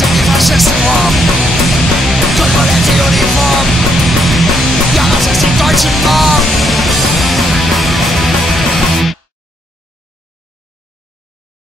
İn die Faschistenform. Kontrolliert die Uniform. Ja, das ist die.